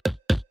Peace.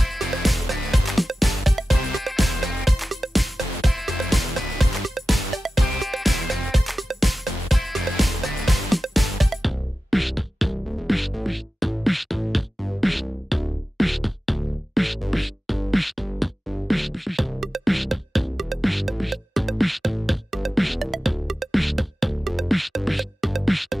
Beep, beep, beep.